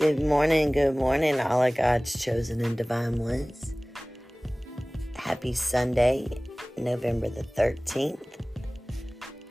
Good morning, good morning, all of God's chosen and divine ones. Happy Sunday, November the 13th.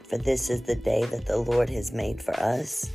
For this is the day that the Lord has made for us.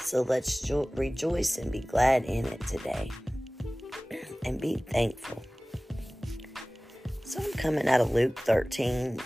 So let's jo- rejoice and be glad in it today and be thankful. So I'm coming out of Luke 13,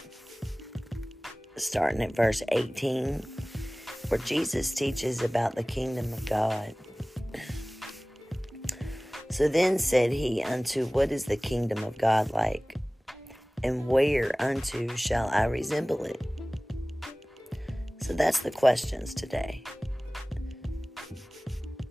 starting at verse 18, where Jesus teaches about the kingdom of God. So then said he unto, What is the kingdom of God like? And where unto shall I resemble it? So that's the questions today.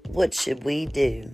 What should we do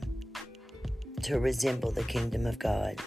to resemble the kingdom of God?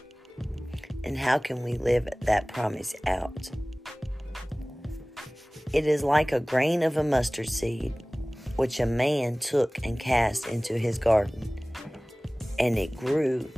And how can we live that promise out? It is like a grain of a mustard seed, which a man took and cast into his garden and it grew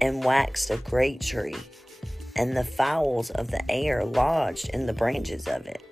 and waxed a great tree, and the fowls of the air lodged in the branches of it.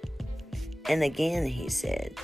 And again he said,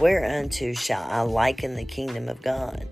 Whereunto shall I liken the kingdom of God?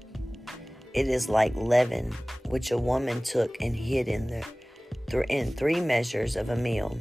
It is like leaven, which a woman took and hid in, the, in three measures of a meal,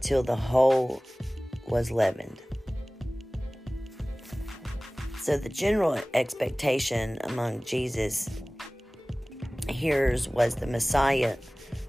till the whole was leavened. So, the general expectation among Jesus' hearers was the Messiah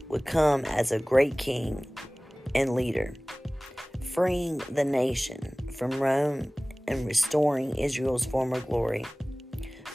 would come as a great king and leader, freeing the nation from Rome and restoring Israel's former glory.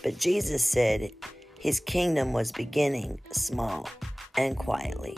But Jesus said his kingdom was beginning small and quietly,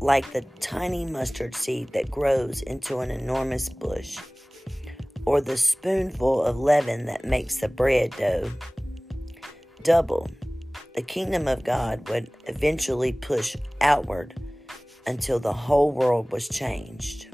like the tiny mustard seed that grows into an enormous bush, or the spoonful of leaven that makes the bread dough. Double the kingdom of God would eventually push outward until the whole world was changed.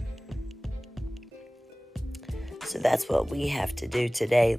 So that's what we have to do today,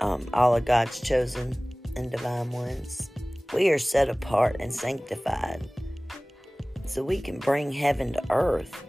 um, all of God's chosen and divine ones. We are set apart and sanctified so we can bring heaven to earth.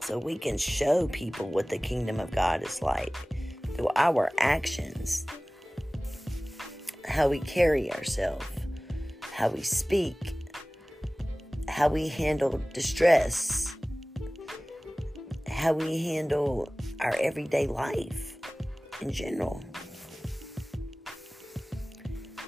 So we can show people what the kingdom of God is like through our actions how we carry ourselves, how we speak, how we handle distress, how we handle our everyday life in general.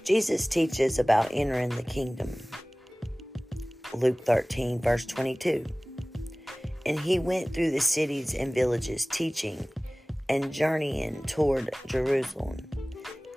Jesus teaches about entering the kingdom. Luke 13, verse 22. And he went through the cities and villages, teaching and journeying toward Jerusalem.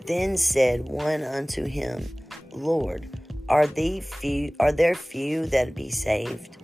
Then said one unto him, Lord, are thee few are there few that be saved?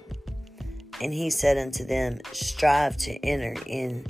And he said unto them, Strive to enter in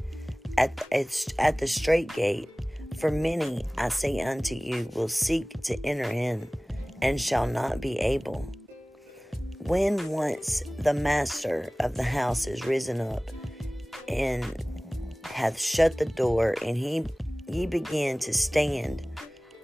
at, at, at the straight gate, for many, I say unto you, will seek to enter in, and shall not be able. When once the master of the house is risen up, and hath shut the door, and he ye begin to stand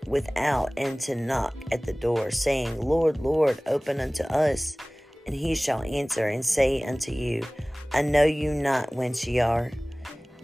without and to knock at the door, saying, Lord, Lord, open unto us. And he shall answer and say unto you, I know you not whence ye are.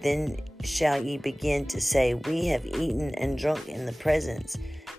Then shall ye begin to say, We have eaten and drunk in the presence,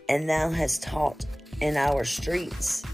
and thou hast taught in our streets.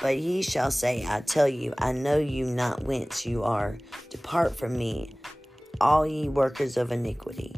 But ye shall say, I tell you, I know you not whence you are. Depart from me, all ye workers of iniquity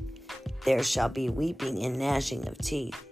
there shall be weeping and gnashing of teeth.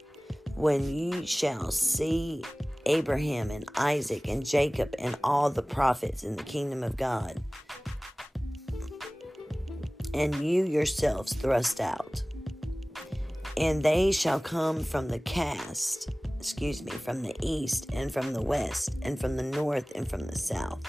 When ye shall see Abraham and Isaac and Jacob and all the prophets in the kingdom of God, and you yourselves thrust out. And they shall come from the cast, excuse me, from the east and from the west and from the north and from the south,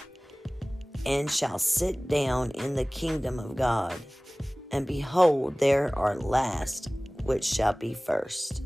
and shall sit down in the kingdom of God. And behold, there are last which shall be first,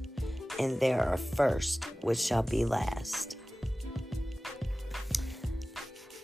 and there are first which shall be last.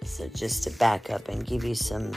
So, just to back up and give you some,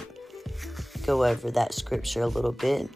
go over that scripture a little bit.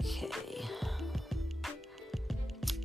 Okay.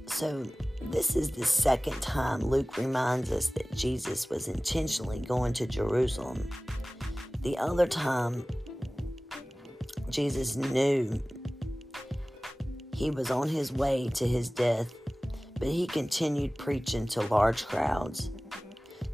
So, this is the second time Luke reminds us that Jesus was intentionally going to Jerusalem The other time, Jesus knew he was on his way to his death, but he continued preaching to large crowds.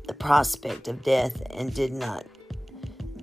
The prospect of death and did not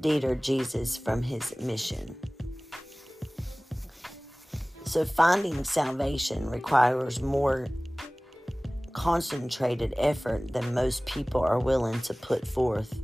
deter Jesus from his mission. So, finding salvation requires more concentrated effort than most people are willing to put forth.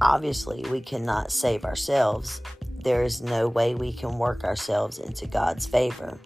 Obviously, we cannot save ourselves. There is no way we can work ourselves into God's favor.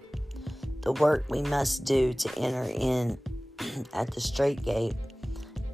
The work we must do to enter in at the straight gate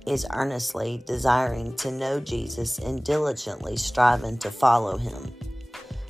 is earnestly desiring to know Jesus and diligently striving to follow him.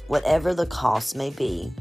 Whatever the cost may be,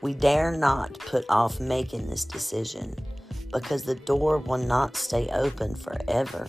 we dare not put off making this decision because the door will not stay open forever.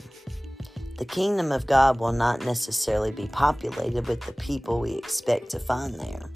The kingdom of God will not necessarily be populated with the people we expect to find there.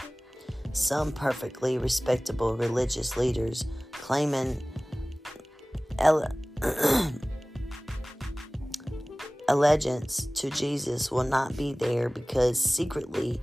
Some perfectly respectable religious leaders claiming ele- allegiance to Jesus will not be there because secretly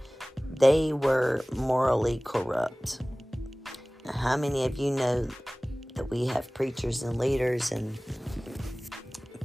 they were morally corrupt. Now, how many of you know that we have preachers and leaders and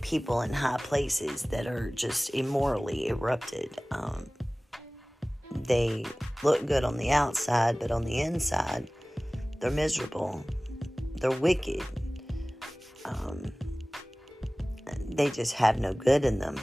people in high places that are just immorally erupted. Um, they look good on the outside, but on the inside, they're miserable. They're wicked. Um, they just have no good in them.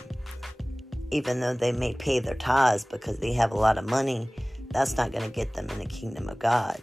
Even though they may pay their tithes because they have a lot of money, that's not going to get them in the kingdom of God.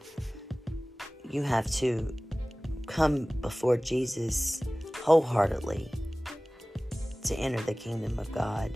You have to come before Jesus wholeheartedly to enter the kingdom of God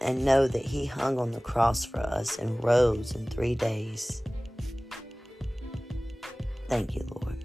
and know that He hung on the cross for us and rose in three days. Thank you, Lord.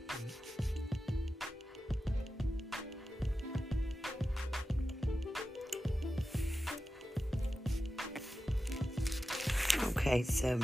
Okay, so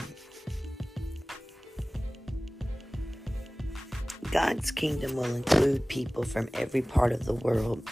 God's kingdom will include people from every part of the world.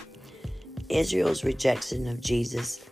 Israel's rejection of Jesus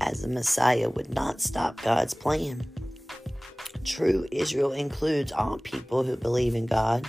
as the Messiah would not stop God's plan. True Israel includes all people who believe in God.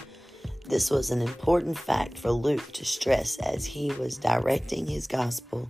This was an important fact for Luke to stress as he was directing his gospel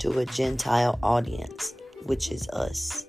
to a Gentile audience, which is us.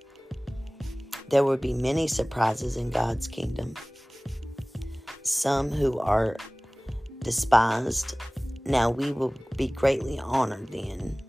There will be many surprises in God's kingdom some who are despised. Now we will be greatly honored then.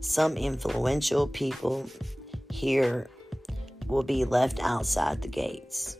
Some influential people here will be left outside the gates.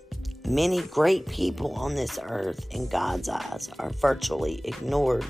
Many great people on this earth, in God's eyes, are virtually ignored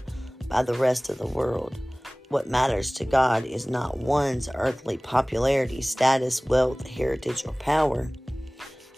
by the rest of the world. What matters to God is not one's earthly popularity, status, wealth, heritage, or power,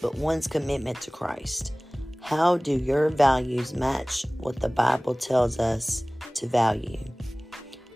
but one's commitment to Christ. How do your values match what the Bible tells us to value?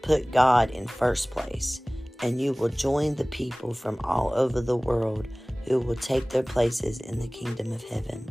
Put God in first place, and you will join the people from all over the world who will take their places in the kingdom of heaven.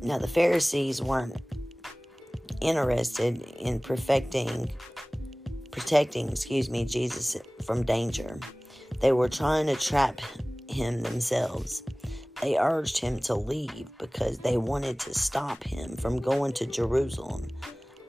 Now, the Pharisees weren't interested in perfecting, protecting, excuse me, Jesus from danger. They were trying to trap him themselves. They urged him to leave because they wanted to stop him from going to Jerusalem,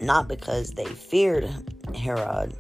not because they feared Herod,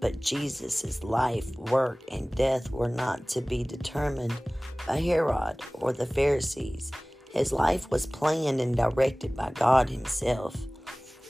but Jesus' life, work, and death were not to be determined by Herod or the Pharisees. His life was planned and directed by God Himself,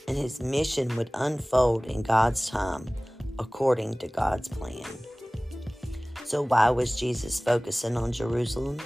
and his mission would unfold in God's time according to God's plan. So, why was Jesus focusing on Jerusalem?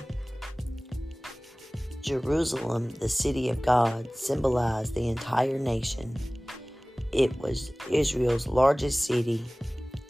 Jerusalem, the city of God, symbolized the entire nation. It was Israel's largest city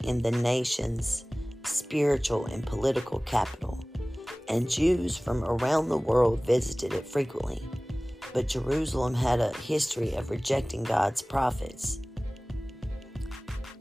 and the nation's spiritual and political capital, and Jews from around the world visited it frequently. But Jerusalem had a history of rejecting God's prophets,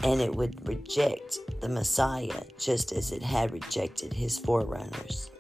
and it would reject the Messiah just as it had rejected his forerunners.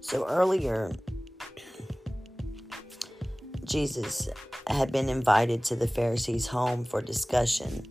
So earlier Jesus had been invited to the Pharisees' home for discussion.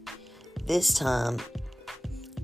This time,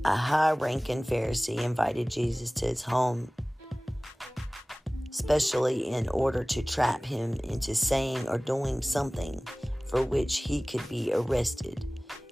a high ranking Pharisee invited Jesus to his home, especially in order to trap him into saying or doing something for which he could be arrested.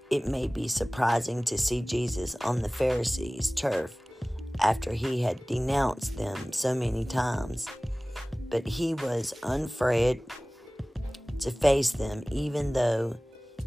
It may be surprising to see Jesus on the Pharisees' turf after he had denounced them so many times, but he was unafraid to face them, even though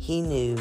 he knew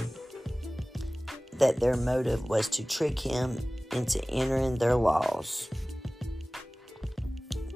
that their motive was to trick him into entering their laws.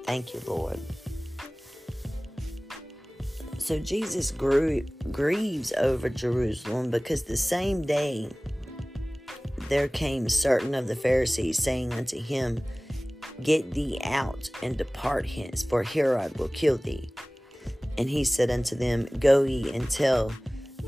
Thank you, Lord. So Jesus grew, grieves over Jerusalem because the same day there came certain of the Pharisees saying unto him, Get thee out and depart hence, for Herod will kill thee. And he said unto them, Go ye and tell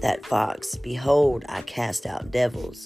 that fox, Behold, I cast out devils,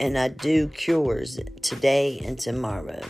and I do cures today and tomorrow,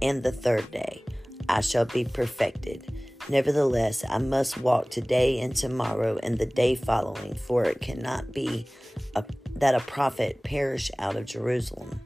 and the third day I shall be perfected. Nevertheless, I must walk today and tomorrow and the day following, for it cannot be a, that a prophet perish out of Jerusalem.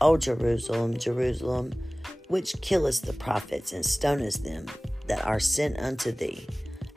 O Jerusalem, Jerusalem, which killest the prophets and stonest them that are sent unto thee.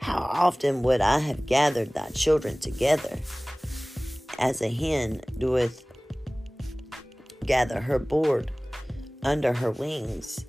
How often would I have gathered thy children together, as a hen doeth gather her brood under her wings,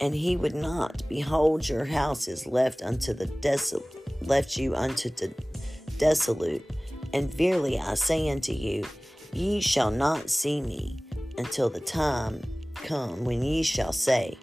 and he would not. Behold, your house is left unto the desolate, left you unto the desolate. And verily I say unto you, ye shall not see me until the time come when ye shall say,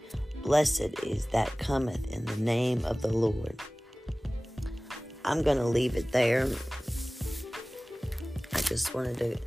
Blessed is that cometh in the name of the Lord. I'm going to leave it there. I just wanted to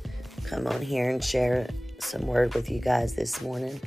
come on here and share some word with you guys this morning.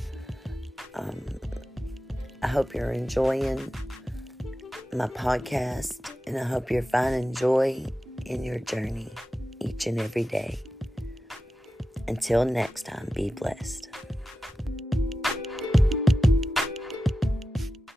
Um, I hope you're enjoying my podcast, and I hope you're finding joy in your journey each and every day. Until next time, be blessed.